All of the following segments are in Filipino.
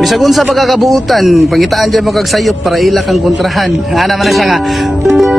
Bisag unsa pagkakabuutan, pangitaan dyan magkagsayop para ila kang kontrahan. Ana man siya nga.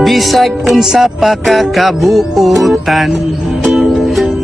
Bisag unsa pagkakabuutan,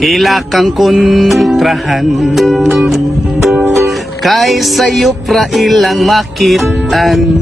ila kang kontrahan. Kay sayop ra ilang makitan,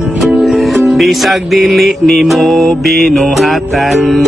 bisag dili nimo binuhatan.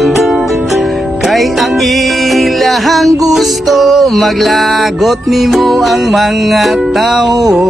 Kay ang ilahang gusto maglagot nimo ang mga tao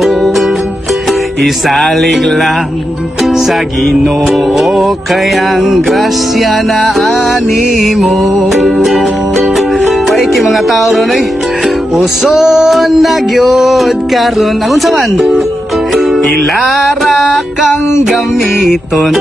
Isalig lang sa ginoo kay ang grasya na animo Paiki mga tao ron eh. Uson na gyud karon Angon sa man? Ilara kang gamiton.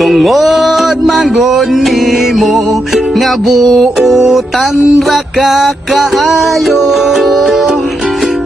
Tungod manggod nimo nga buutan ra ka kaayo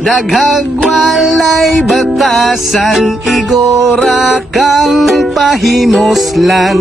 Daghag walay batasan igora kang pahimuslan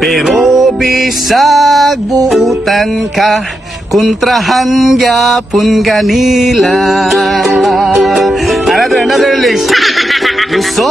Pero bisag buutan ka kontrahan gyapon ganila. Another another list. Gusto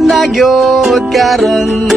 na gyud karon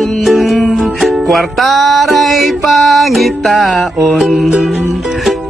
kwartaray pangitaon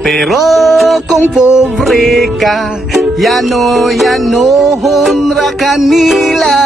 Pero kung pobre ka Yano yanohon ra kanila.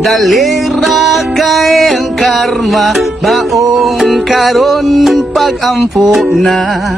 Dalira kay ang karma Baong karon pagampo na.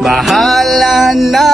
Bahala na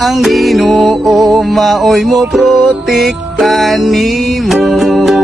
ang ginoo Maoy mo protektan nimo